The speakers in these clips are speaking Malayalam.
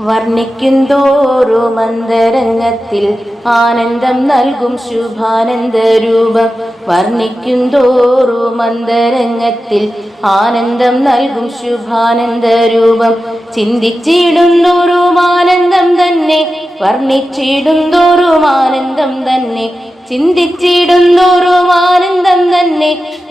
വർണിക്കും മന്ദരംഗത്തിൽ അന്തരംഗത്തിൽ ആനന്ദം നൽകും ശുഭാനന്ദ രൂപം. വർണിക്കുന്തോറും അന്തരംഗത്തിൽ ആനന്ദം നൽകും ശുഭാനന്ദ രൂപം. ചിന്തിച്ചിടുന്തോറും ആനന്ദം തന്നെ വർണിച്ചിടുന്തോറും ആനന്ദം തന്നെ ചിന്തിച്ചിടും തോറും ആനന്ദം തന്നെ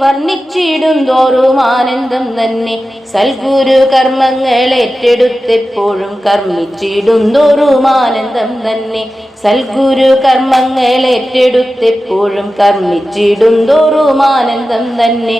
വർണിച്ചിടുന്തോറും ആനന്ദം തന്നെ. സൽഗുരു കർമ്മങ്ങൾ ഏറ്റെടുത്തെപ്പോഴും കർമ്മിച്ചിടുന്തോറും ആനന്ദം തന്നെ. സൽഗുരു കർമ്മങ്ങൾ ഏറ്റെടുത്തെപ്പോഴും കർമ്മിച്ചിടുന്തോറും ആനന്ദം തന്നെ.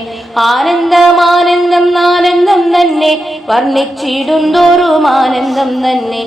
ആനന്ദം ആനന്ദം ആനന്ദം തന്നെ. വർണിച്ചിടുന്തോറും ആനന്ദം തന്നെ.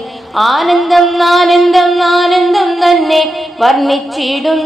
ആനന്ദം ആനന്ദം ആനന്ദം തന്നെ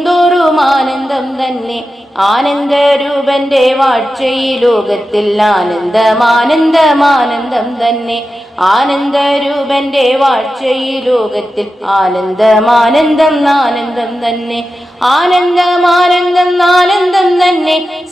വർണിച്ചിടും ആനന്ദം തന്നെ. ആനന്ദരൂപന്റെ വാഴ്ചയിൽ ലോകത്തിൽ ആനന്ദം ആനന്ദം ആനന്ദം തന്നെ. ആനന്ദരൂപന്റെ വാഴ്ചയിൽ ലോകത്തിൽ ആനന്ദം ആനന്ദം തന്നെ. ആനന്ദം ആനന്ദം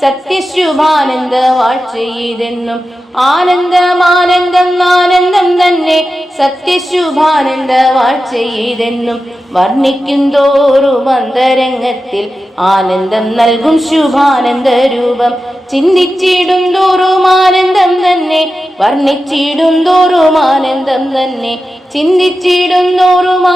സത്യശുഭാനന്ദ വാഴ്ചയിതെന്നും ആനന്ദമാനന്ദം ആനന്ദം തന്നെ സത്യശുഭാനന്ദ വാഴ്ചയിതെന്നും വർണിക്കും തോറും അന്തരംഗത്തിൽ ആനന്ദം നൽകും ശുഭാനന്ദ രൂപം ചിന്തിച്ചിടും തോറും ആനന്ദം തന്നെ വർണിച്ചിടും തോറും ആനന്ദം തന്നെ ചിന്തിച്ചിടും തോറും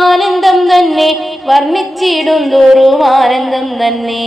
ആനന്ദം തന്നെ വർണിച്ചിടും തോറും ആനന്ദം തന്നെ.